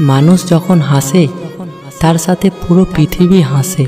মানুষ যখন হাসে, তার সাথে পুরো পৃথিবী হাসে।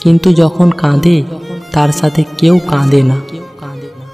কিন্তু যখন কাঁদে, তার সাথে কেউ কাঁদে না।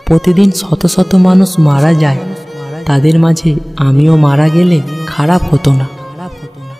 প্রতিদিন শত শত মানুষ মারা যায়। তাদের মাঝে আমিও মারা গেলে খারাপ হতো না।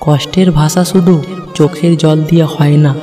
কষ্টের ভাষা শুধু চোখের জল দিয়ে হয় না।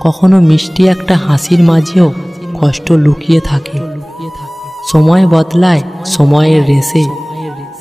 কখনো মিষ্টি একটা হাসির মাঝেও কষ্ট লুকিয়ে থাকে। সময় বদলায় সময়ের রেসে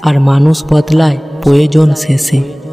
আর মানুষ বদলায় প্রয়োজন শেষে।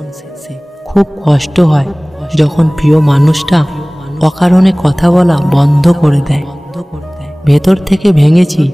খুব কষ্ট হয় যখন প্রিয় মানুষটা অকারণে কথা বলা বন্ধ করে দেয়। ভেতর থেকে ভেঙেছি,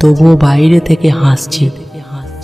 তবুও বাইরে থেকে হাসছি।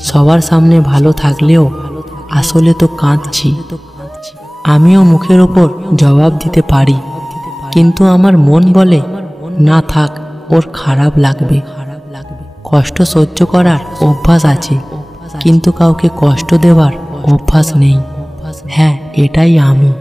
সবার সামনে ভালো থাকলেও আসলে তো কাঁদছি। আমিও মুখের ওপর জবাব দিতে পারি, কিন্তু আমার মন বলে, না থাক, ওর খারাপ লাগবে। কষ্ট সহ্য করার অভ্যাস আছে, কিন্তু কাউকে কষ্ট দেওয়ার অভ্যাস নেই। হ্যাঁ এটাই আমি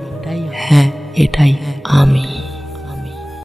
হ্যাঁ এটাই আমি